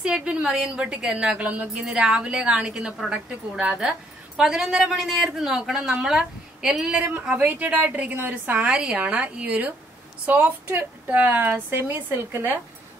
C Edwin Marian boutique Ernakulam നോക്കി ഇന്ന് രാവിലെ കാണിക്കുന്ന പ്രൊഡക്റ്റ് കൂടാതെ പതിനൊന്നര മണി നേരത്തെ നോക്കണം. നമ്മൾ എല്ലാരും അവൈറ്റഡ് ആയിട്ടിരിക്കുന്ന ഒരു സാരിയാണ് ഈ ഒരു സോഫ്റ്റ് സെമി സിൽക്കിൽ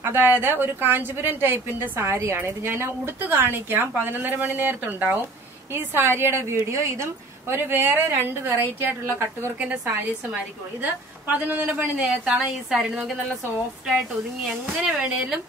അതായത് ഒരു കാഞ്ചീപുരം ടൈപ്പിന്റെ സാരിയാണ്. ഇത് ഞാൻ ഉടുത്ത് കാണിക്കാം. പതിനൊന്നര മണി നേരത്തുണ്ടാവും ഈ സാരിയുടെ വീഡിയോ. ഇതും ഒരു വേറെ രണ്ട് വെറൈറ്റി ആയിട്ടുള്ള കട്ട് വർക്കിന്റെ സാരീസും ആയിരിക്കും ഇത് പതിനൊന്നര മണി നേരത്താണ് ഈ സാരി നോക്കി നല്ല സോഫ്റ്റ് ആയിട്ട് ഒതുങ്ങി. എങ്ങനെ വേണേലും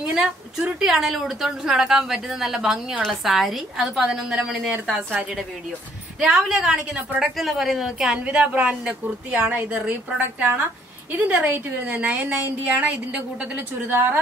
ഇങ്ങനെ ചുരുട്ടിയാണേലും ഉടുത്തോണ്ട് നടക്കാൻ പറ്റുന്ന നല്ല ഭംഗിയുള്ള സാരി. അത് പതിനൊന്നര മണി നേരത്തെ ആ സാരിയുടെ വീഡിയോ. രാവിലെ കാണിക്കുന്ന പ്രൊഡക്റ്റ് എന്ന് പറയുന്നത് അൻവിത ബ്രാൻഡിന്റെ കുർത്തിയാണ്. ഇത് റീപ്രൊഡക്റ്റ് ആണ്. ഇതിന്റെ റേറ്റ് വരുന്നത് നയൻ നയന്റി ആണ്. ഇതിന്റെ കൂട്ടത്തിൽ ചുരിദാർ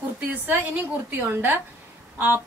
കുർത്തീസ് ഇനിയും കുർത്തിയുണ്ട്.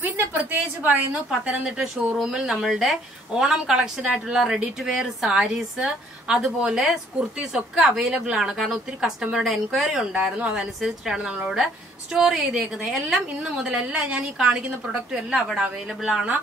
പിന്നെ പ്രത്യേകിച്ച് പറയുന്നു പത്തനംതിട്ട ഷോറൂമിൽ നമ്മളുടെ ഓണം കളക്ഷൻ ആയിട്ടുള്ള റെഡി ടു വെയർ സാരീസ് അതുപോലെ കുർത്തീസ് ഒക്കെ അവൈലബിൾ ആണ്. കാരണം ഒത്തിരി കസ്റ്റമറുടെ എൻക്വയറി ഉണ്ടായിരുന്നു. അതനുസരിച്ചിട്ടാണ് നമ്മളോട് സ്റ്റോർ ചെയ്തേക്കുന്നത്. എല്ലാം ഇന്ന് മുതൽ എല്ലാം ഞാൻ ഈ കാണിക്കുന്ന പ്രൊഡക്റ്റും എല്ലാം അവിടെ അവൈലബിൾ ആണ്.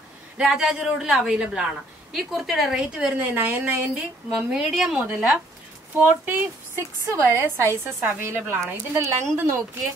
രാജാജി റോഡിൽ അവൈലബിൾ ആണ്. ഈ കുർത്തിയുടെ റേറ്റ് വരുന്നത് നയൻ നയന്റി മീഡിയം മുതൽ ഫോർട്ടി സിക്സ് വരെ സൈസസ് അവൈലബിൾ ആണ്. ഇതിന്റെ ലെങ്ത് നോക്കി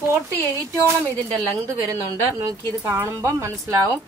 ഫോർട്ടി എയ്റ്റോളം ഇതിന്റെ ലെങ്ത് വരുന്നുണ്ട്. നോക്കി ഇത് കാണുമ്പോൾ മനസ്സിലാവും.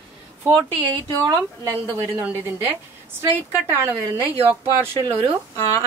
ഫോർട്ടി എയ്റ്റോളം ലെങ്ത് വരുന്നുണ്ട് ഇതിന്റെ. സ്ട്രെയിറ്റ് കട്ട് ആണ് വരുന്നത്. യോക്ക് പാർഷ്യൽ ഒരു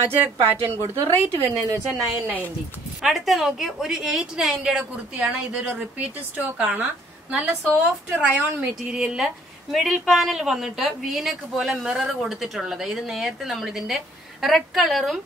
അജരക് പാറ്റേൺ കൊടുത്തു. റേറ്റ് വരുന്നതെന്ന് വെച്ചാൽ നയൻ നയന്റി അടുത്ത നോക്കി ഒരു എയ്റ്റ് നയന്റിയുടെ കുർത്തിയാണ്. ഇതൊരു റിപ്പീറ്റ് സ്റ്റോക്ക് ആണ്. നല്ല സോഫ്റ്റ് റയോൺ മെറ്റീരിയലിൽ മിഡിൽ പാനൽ വന്നിട്ട് വീനക്ക് പോലെ മിറർ കൊടുത്തിട്ടുള്ളത്. ഇത് നേരത്തെ നമ്മൾ ഇതിന്റെ റെഡ് കളറും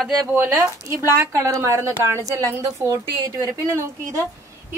അതേപോലെ ഈ ബ്ലാക്ക് കളർ കളറുമായിരുന്നു കാണിച്ച ലെങ്ത് ഫോർട്ടി എയ്റ്റ് വരെ. പിന്നെ നമുക്ക് ഇത്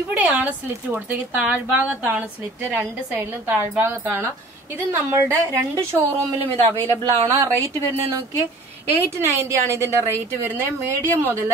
ഇവിടെയാണ് സ്ലിറ്റ് കൊടുത്തത്. താഴ്ഭാഗത്താണ് സ്ലിറ്റ് രണ്ട് സൈഡിലും താഴ്ഭാഗത്താണ്. ഇത് നമ്മളുടെ രണ്ട് ഷോറൂമിലും ഇത് അവൈലബിൾ ആണ്. റേറ്റ് വരുന്നത് നോക്കി എയ്റ്റ് നയന്റി ആണ് ഇതിന്റെ റേറ്റ് വരുന്നത്. മീഡിയം മുതൽ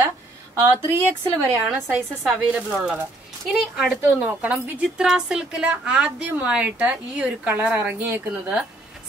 ത്രീ എക്സിൽ വരെയാണ് സൈസസ് അവൈലബിൾ ഉള്ളത്. ഇനി അടുത്തത് നോക്കണം. വിചിത്ര സിൽക്കിൽ ആദ്യമായിട്ട് ഈ ഒരു കളർ ഇറങ്ങിയേക്കുന്നത്.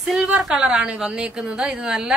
സിൽവർ കളറാണ് വന്നേക്കുന്നത്. ഇത് നല്ല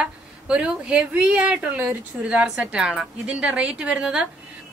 ഒരു ഹെവി ആയിട്ടുള്ള ഒരു ചുരിദാർ സെറ്റ് ആണ്. ഇതിന്റെ റേറ്റ് വരുന്നത്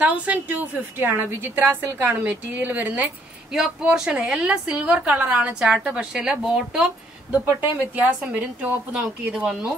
തൗസൻഡ് ടു ഫിഫ്റ്റി ആണ്. വിചിത്ര സിൽക്കാണ് മെറ്റീരിയൽ വരുന്നത് യോക്ക് പോർഷൻ എല്ലാം സിൽവർ കളറാണ് ചാട്ട് പക്ഷേ ബോട്ടവും ദുപ്പട്ടയും വ്യത്യാസം വരും. ടോപ്പ് നോക്കി ഇത് വന്നു.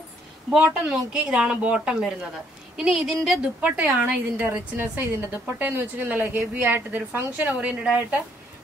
ബോട്ടം നോക്കി ഇതാണ് ബോട്ടം വരുന്നത്. ഇനി ഇതിന്റെ ദുപ്പട്ടയാണ് ഇതിന്റെ റിച്ച്നെസ് ഇതിന്റെ ദുപ്പട്ട എന്ന് വെച്ചിട്ടുണ്ടെങ്കിൽ നല്ല ഹെവി ആയിട്ട് ഇതൊരു ഫംഗ്ഷൻ ഓറിയന്റഡ് ആയിട്ട്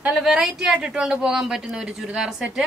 നല്ല വെറൈറ്റി ആയിട്ട് ഇട്ടുകൊണ്ട് പോകാൻ പറ്റുന്ന ഒരു ചുരിദാർ സെറ്റ്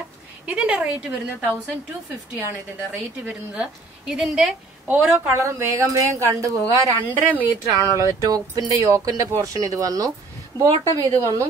ഇതിന്റെ റേറ്റ് വരുന്നത് തൗസൻഡ് ടു ഫിഫ്റ്റി ആണ് ഇതിന്റെ റേറ്റ് വരുന്നത്. ഇതിന്റെ ഓരോ കളറും വേഗം വേഗം കണ്ടുപോകാം രണ്ടര മീറ്റർ ആണുള്ളത്. ടോപ്പിന്റെ യോക്കിന്റെ പോർഷൻ ഇത് വന്നു. ബോട്ടം ഇത് വന്നു.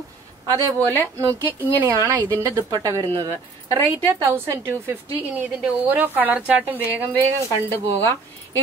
അതേപോലെ നോക്കി ഇങ്ങനെയാണ് ഇതിന്റെ ദുപ്പട്ട വരുന്നത്. റേറ്റ് തൗസൻഡ് ടു ഫിഫ്റ്റി ഇനി ഇതിന്റെ ഓരോ കളർ ചാർട്ടും വേഗം വേഗം കണ്ടുപോകാം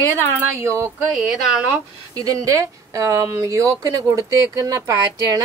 ഏതാണോ യോക്ക് ഏതാണോ ഇതിന്റെ യോക്കിന് കൊടുത്തേക്കുന്ന പാറ്റേൺ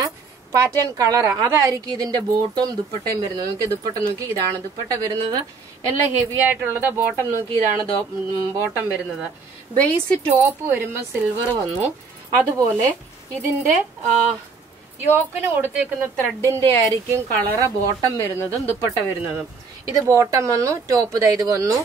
പാറ്റേൺ കളർ അതായിരിക്കും ഇതിന്റെ ബോട്ടവും ദുപ്പട്ടയും വരുന്നത്. നോക്കി ദുപ്പട്ട നോക്കി ഇതാണ് ദുപ്പട്ട വരുന്നത്. എല്ലാം ഹെവി ആയിട്ടുള്ളത് ബോട്ടം നോക്കി ഇതാണ് ബോട്ടം വരുന്നത്. ബേസ് ടോപ്പ് വരുമ്പോൾ സിൽവർ വന്നു. അതുപോലെ ഇതിന്റെ യോക്കിന് കൊടുത്തേക്കുന്ന ത്രെഡിന്റെ ആയിരിക്കും കളറ് ബോട്ടം വരുന്നതും ദുപ്പട്ട വരുന്നതും. ഇത് ബോട്ടം വന്നു ടോപ്പ് ദാ ഇത് വന്നു.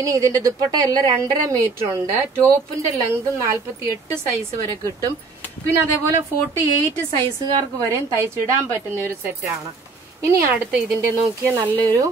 ഇനി ഇതിന്റെ ദുപ്പട്ട എല്ലാം രണ്ടര മീറ്റർ ഉണ്ട്. ടോപ്പിന്റെ ലെങ്ത് നാൽപ്പത്തി എട്ട് സൈസ് വരെ കിട്ടും. പിന്നെ അതേപോലെ ഫോർട്ടി എയ്റ്റ് സൈസുകാർക്ക് വരെയും തയ്ച്ചിടാൻ പറ്റുന്ന ഒരു സെറ്റാണ് ഇനി അടുത്ത ഇതിന്റെ നോക്കിയ നല്ലൊരു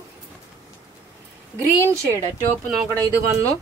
ഗ്രീൻ ഷെയ്ഡ് ടോപ്പ് നോക്കണം ഇത് വന്നു.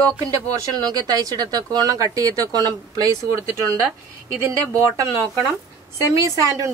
യോക്കിന്റെ പോർഷൻ നോക്കി തയ്ച്ചിടത്തൊക്കോണം കട്ട് ചെയ്യത്തൊക്കോണം പ്ലേസ് കൊടുത്തിട്ടുണ്ട്. ഇതിന്റെ ബോട്ടം നോക്കണം. സെമി സാൻഡൂൺ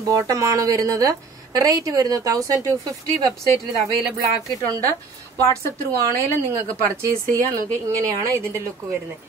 ആണ് വരുന്നത്. റേറ്റ് വരുന്നത് തൗസൻഡ് ടു ഫിഫ്റ്റി വെബ്സൈറ്റിൽ ഇത് അവൈലബിൾ ആക്കിയിട്ടുണ്ട്. വാട്സപ്പ് ത്രൂ ആണെങ്കിലും നിങ്ങൾക്ക് പർച്ചേസ് ചെയ്യാം. നിങ്ങൾക്ക് ഇങ്ങനെയാണ് ഇതിന്റെ ലുക്ക് വരുന്നത്.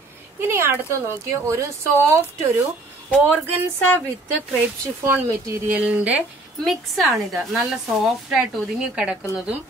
ഇനി അടുത്ത് നോക്കിയ ഒരു സോഫ്റ്റ് ഒരു ഓർഗൻസ വിത്ത് ക്രേപ്പ് മെറ്റീരിയലിന്റെ മിക്സ് ആണിത്. നല്ല സോഫ്റ്റ് ആയിട്ട് ഒതുങ്ങി കിടക്കുന്നതും.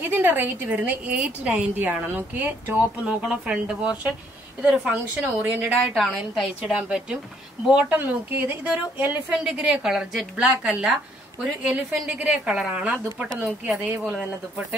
ഇതിന്റെ റേറ്റ് വരുന്നത് എയ്റ്റ് നയന്റി ആണ്. നോക്കിയേ ടോപ്പ് നോക്കണം ഫ്രണ്ട് പോർഷൻ ഇതൊരു ഫംഗ്ഷൻ ഓറിയന്റഡ് ആയിട്ടാണെങ്കിലും തയ്ച്ചിടാൻ പറ്റും. ബോട്ടം നോക്കിയത് ഇതൊരു elephant grey colour jet black അല്ല. ഒരു എലിഫന്റ് ഗ്രേ കളറാണ് ദുപ്പട്ട നോക്കി അതേപോലെ തന്നെ ദുപ്പട്ട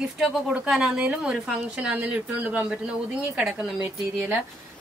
ഗിഫ്റ്റ് ഒക്കെ കൊടുക്കാനാന്നേലും ഒരു ഫംഗ്ഷൻ ആണെങ്കിലും ഇട്ടുകൊണ്ട് പോകാൻ പറ്റുന്ന ഒതുങ്ങി കിടക്കുന്ന മെറ്റീരിയൽ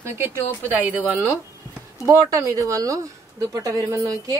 നോക്കി ടോപ്പ് ഇതാ ഇത് വന്നു. ബോട്ടം ഇത് വന്നു. ദുപ്പട്ട വരുമ്പോൾ നോക്കി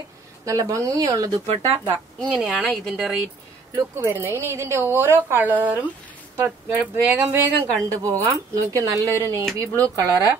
നല്ല ഭംഗിയുള്ള ദുപ്പട്ട. ദാ ഇങ്ങനെയാണ് ഇതിന്റെ റേറ്റ് ലുക്ക് വരുന്നത്. ഇനി ഇതിന്റെ ഓരോ കളറും വേഗം വേഗം കണ്ടുപോകാം നോക്കി നല്ലൊരു നേവി ബ്ലൂ കളറ്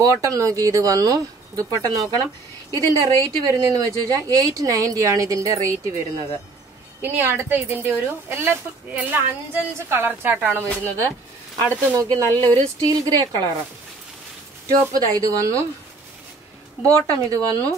ബോട്ടം നോക്കി ഇത് വന്നു. ദുപ്പട്ട നോക്കണം. ഇതിന്റെ റേറ്റ് വരുന്നതെന്ന് വെച്ച് കഴിഞ്ഞാൽ എയ്റ്റ് നയന്റി ആണ് ഇതിന്റെ റേറ്റ് വരുന്നത്. ഇനി അടുത്ത ഇതിന്റെ ഒരു എല്ലാ എല്ലാ അഞ്ചഞ്ച് കളർ ചാട്ടാണ് വരുന്നത്. അടുത്ത് നോക്കി നല്ലൊരു സ്റ്റീൽ ഗ്രേ കളറ് ടോപ്പ് ദാ ഇത് വന്നു. ബോട്ടം ഇത് വന്നു.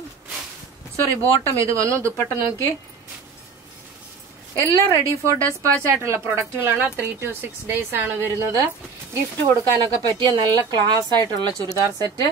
സോറി ബോട്ടം ഇത് വന്നു. ദുപ്പട്ട നോക്കി എല്ലാം റെഡി ഫോർ ഡെസ്പാച്ച് ആയിട്ടുള്ള പ്രൊഡക്റ്റുകളാണ് ത്രീ ടു സിക്സ് ഡേയ്സ് ആണ് വരുന്നത്. ഗിഫ്റ്റ് കൊടുക്കാനൊക്കെ പറ്റിയ നല്ല ക്ലാസ് ആയിട്ടുള്ള ചുരിദാർ സെറ്റ്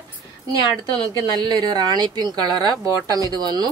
ഇനി അടുത്ത് നോക്കി നല്ലൊരു റാണി പിങ്ക് കളറ് ബോട്ടം ഇത് വന്നു.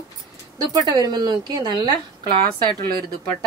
ദുപ്പട്ട വരുമ്പോൾ നോക്കി നല്ല ക്ലാസ് ആയിട്ടുള്ള ഒരു ദുപ്പട്ട.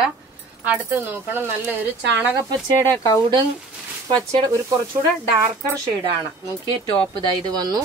അടുത്ത് നോക്കണം നല്ലൊരു ചാണകപ്പച്ചയുടെ കൗടും പച്ചയുടെ ഒരു കുറച്ചുകൂടെ ഡാർക്കർ ഷെയ്ഡാണ് നോക്കി ടോപ്പ് ഇതാ ഇത് വന്നു.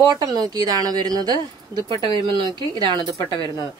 ബോട്ടം നോക്കി ഇതാണ് വരുന്നത്. ദുപ്പട്ട വരുമ്പോൾ നോക്കി ഇതാണ് ദുപ്പട്ട വരുന്നത്.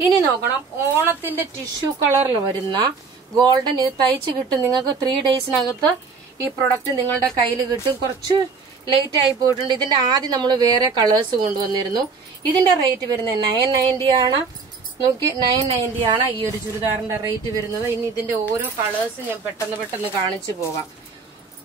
ഇനി നോക്കണം. ഓണത്തിന്റെ ടിഷ്യൂ കളറിൽ വരുന്ന ഗോൾഡൻ ഇത് തയ്ച്ച് കിട്ടും. നിങ്ങൾക്ക് ത്രീ ഡേയ്സിനകത്ത് ഈ പ്രൊഡക്റ്റ് നിങ്ങളുടെ കയ്യിൽ കിട്ടും. കുറച്ച് ലേറ്റ് ആയി പോയിട്ടുണ്ട്. ഇതിന്റെ ആദ്യം നമ്മൾ വേറെ കളേഴ്സ് കൊണ്ടുവന്നിരുന്നു. ഇതിന്റെ റേറ്റ് വരുന്നത് നയൻ നയന്റി ആണ്. നോക്കി നയൻ നയന്റി ആണ് ഈ ഒരു ചുരിദാറിന്റെ റേറ്റ് വരുന്നത്. ഇനി ഇതിന്റെ ഓരോ കളേഴ്സ് ഞാൻ പെട്ടെന്ന് പെട്ടെന്ന് കാണിച്ചു പോകാം.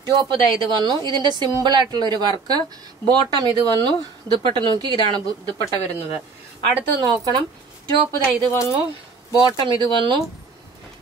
ടോപ്പ് ഇതാ ഇത് വന്നു. ഇതിന്റെ സിമ്പിൾ ആയിട്ടുള്ള ഒരു വർക്ക് ബോട്ടം ഇത് വന്നു. ദുപ്പട്ട നോക്കി ഇതാണ് ദുപ്പട്ട വരുന്നത്. അടുത്ത് നോക്കണം. ടോപ്പ് ദാ ഇത് വന്നു. ബോട്ടം ഇത് വന്നു.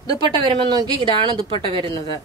ദുപ്പട്ട വരുമ്പോൾ നോക്കി ഇതാണ് ദുപ്പട്ട വരുന്നത്.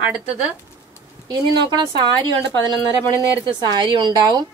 അടുത്തത് ഇനി നോക്കണം സാരി ഉണ്ട്. പതിനൊന്നര മണി നേരത്തെ സാരി ഉണ്ടാവും.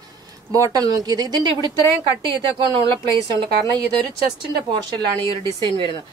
ബോട്ടം നോക്കിയത് ഇതിന്റെ ഇവിടെ ഇത്രയും കട്ട് ചെയ്തേക്കൊണ്ടുള്ള പ്ലേസ് ഉണ്ട്. കാരണം ഇതൊരു ചെസ്റ്റിന്റെ പോർഷനിലാണ് ഈ ഒരു ഡിസൈൻ വരുന്നത്.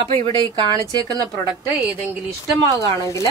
അപ്പൊ ഇവിടെ ഈ കാണിച്ചേക്കുന്ന പ്രൊഡക്റ്റ് ഏതെങ്കിലും ഇഷ്ടമാവുകയാണെങ്കിൽ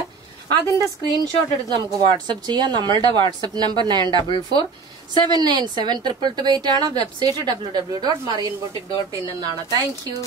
അതിന്റെ സ്ക്രീൻഷോട്ട് എടുത്ത് നമുക്ക് വാട്സപ്പ് ചെയ്യാം. നമ്മളുടെ WhatsApp number nine double four seven nine seven triple two eight ആണ്. Website W W dot Marian boutique dot in എന്നാണ്. Thank you